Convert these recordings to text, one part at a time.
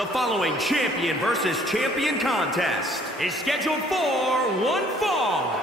The following champion versus champion contest is scheduled for one fall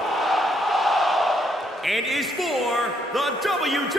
and is for the WWE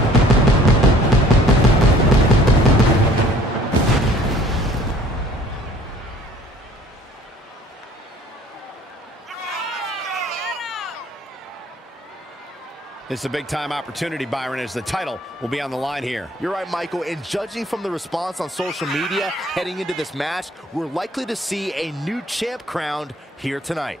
It's a big time opportunity, Byron, as the title will be on the line here. You're right, Michael. And judging from the response on social media heading into this match, we're likely to see a new champ crowned here tonight.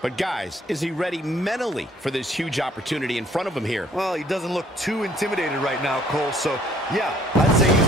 But guys, is he ready mentally for this huge opportunity in front of him here? Well, he doesn't look too intimidated right now, Cole. So, yeah, I'd say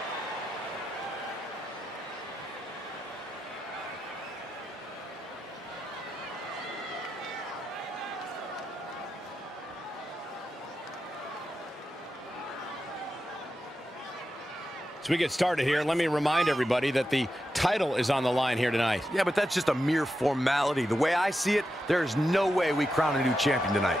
As we get started here, let me remind everybody that the title is on the line here tonight. Yeah, but that's just a mere formality. The way I see it, there's no way we crown a new champion tonight.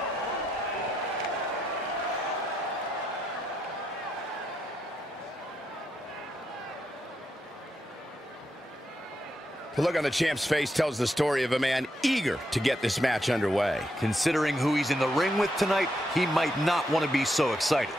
The look on the champ's face tells the story of a man eager to get this match underway. Considering who he's in the ring with tonight, he might not want to be so excited.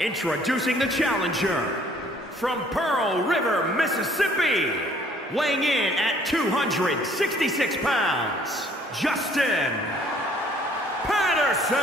Introducing the challenger from Pearl River, Mississippi, weighing in at 266 pounds, Justin Patterson.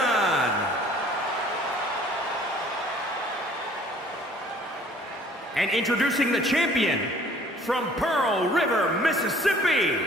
And introducing the champion from Pearl River, Mississippi,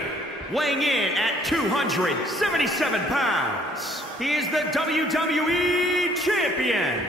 weighing in at 277 pounds. He is the WWE Champion,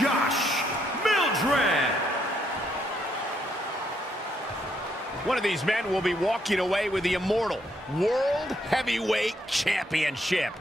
Josh Mildred. One of these men will be walking away with the immortal World Heavyweight Championship.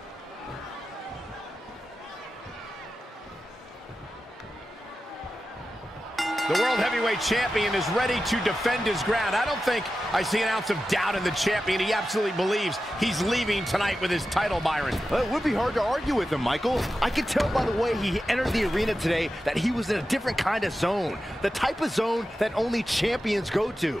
The World Heavyweight Champion is ready to defend his ground. I don't think I see an ounce of doubt in the champion. He absolutely believes he's leaving tonight with his title, Byron. Well, it would be hard to argue with him, Michael. I could tell by the way he entered the arena today that he was in a different kind of zone. The type of zone that only champions go to.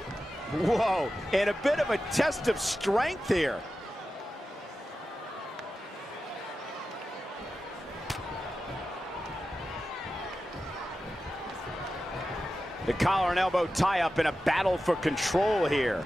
Whoa, and a bit of a test of strength here. The collar and elbow tie-up in a battle for control here.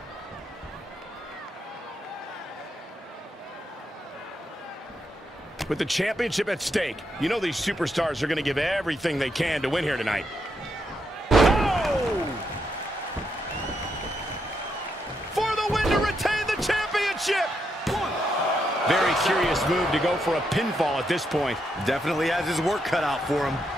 With the championship at stake, you know these superstars are going to give everything they can to win here tonight. Oh! For the win to retain the championship! Very curious move to go for a pinfall at this point. Definitely has his work cut out for him.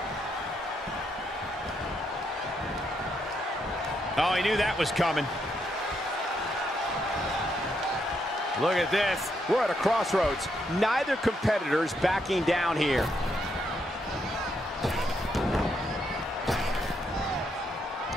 Oh, he knew that was coming. Look at this. We're at a crossroads. Neither competitor's backing down here.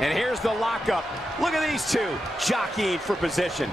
And here's the lockup. Look at these two jockeying for position.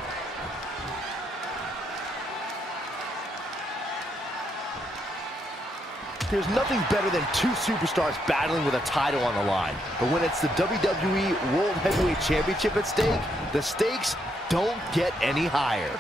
There's nothing better than two superstars battling with a title on the line. But when it's the WWE World Heavyweight Championship at stake, the stakes don't get any higher.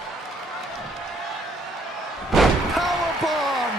Powerbomb!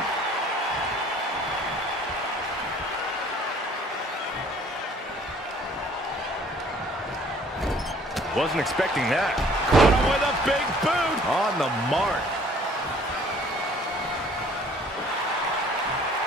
Wasn't expecting that. Caught him with a big boot. On the mark.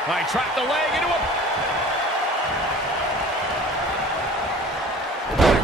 I trapped the leg into a...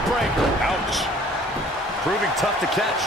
Breaker. Ouch. Proving tough to catch.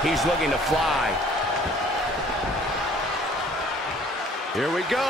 He's looking to fly. Here we go.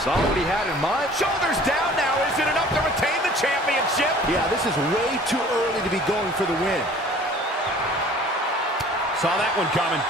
Saw what he had in mind. Shoulders down now. Is it enough to retain the championship? Yeah, this is way too early to be going for the win. Saw that one coming.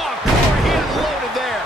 Oh, he unloaded there.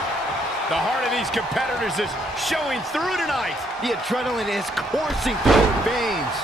The heart of these competitors is showing through tonight. The adrenaline is coursing through their veins.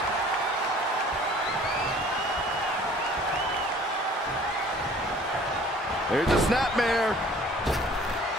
There's a snapmare.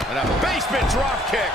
And a basement drop kick.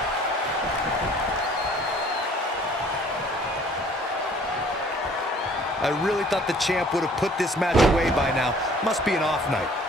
I really thought the champ would have put this match away by now. Must be an off night.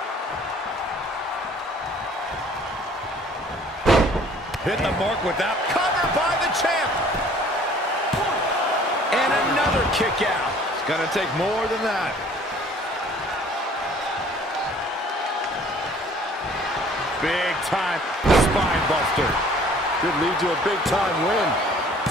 Hit the mark with that. Covered by the champ. And another kick out. It's going to take more than that. Big time spine buster. Could lead to a big time win.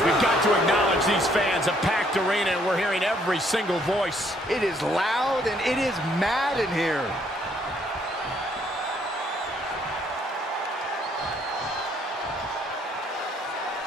We've got to acknowledge these fans, a packed arena, and we're hearing every single voice. It is loud and it is mad in here.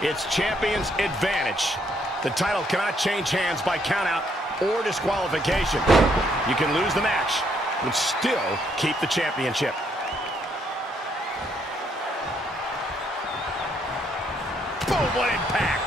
It's champion's advantage. The title cannot change hands by countout or disqualification. You can lose the match, but still keep the championship. Boom, what impact!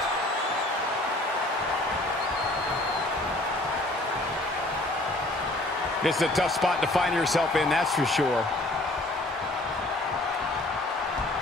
This is a tough spot to find yourself in, that's for sure.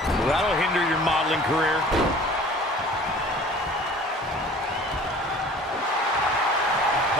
Well, that'll hinder your modeling career.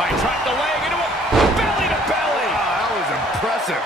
I trapped the leg into a belly to belly. Wow, that was impressive.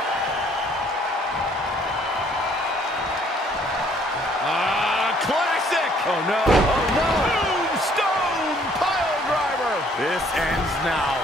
Ah, classic. Oh, no. Oh, no. Tombstone pile driver. This ends now.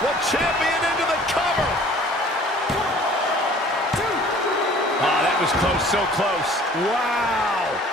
The champion into the cover. Ah, that was close, so close. Wow.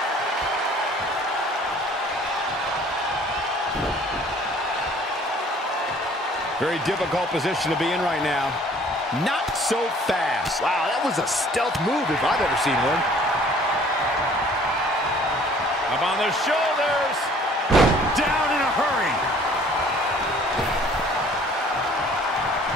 Very difficult position to be in right now. Not so fast. Wow, that was a stealth move if I've ever seen one. Up on the shoulders. Down in a hurry.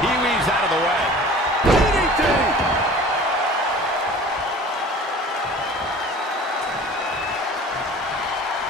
He weaves out of the way. DDT.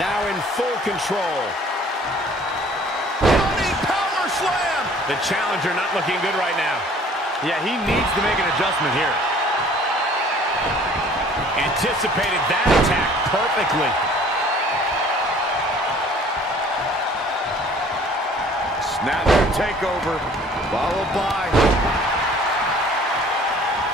Now in full control. Running power slam. The challenger not looking good right now. Yeah, he needs to make an adjustment here. Anticipated that attack perfectly. Snapmare takeover. Followed by...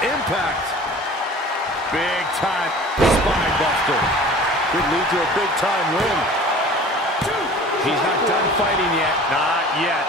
Impact. Big time spine buster. Could lead to a big time win. He's not done fighting yet. Not yet.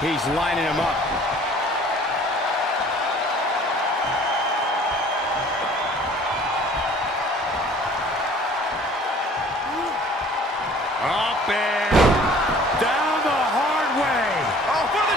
He's lining him. Up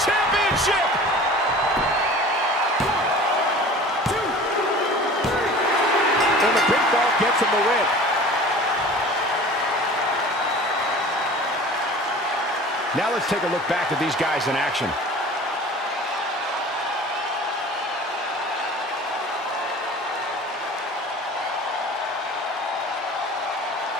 Championship! And the gets him the win. Now let's take a look back at these guys in action.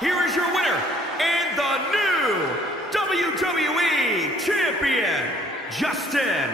Here is your winner and the new WWE Champion, Justin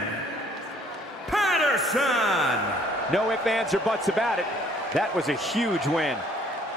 Patterson. No ifs, ands, or buts about it. That was a huge win.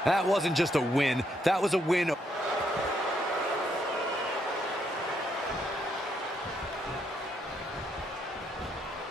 That wasn't just a win. That was a win.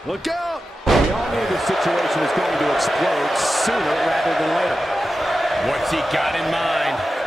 Look out! We all knew the situation was going to explode sooner rather than later. What's he got in mind?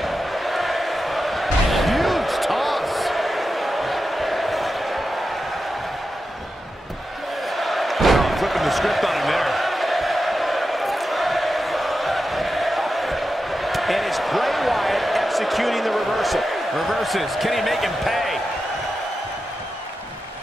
Reversal. Reverses. Can he make him pay?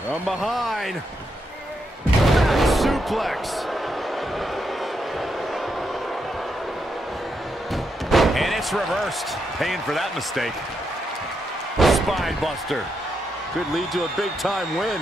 From behind. Suplex. And it's reversed. Paying for that mistake. Spine buster. Could lead to a big time win.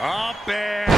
Up and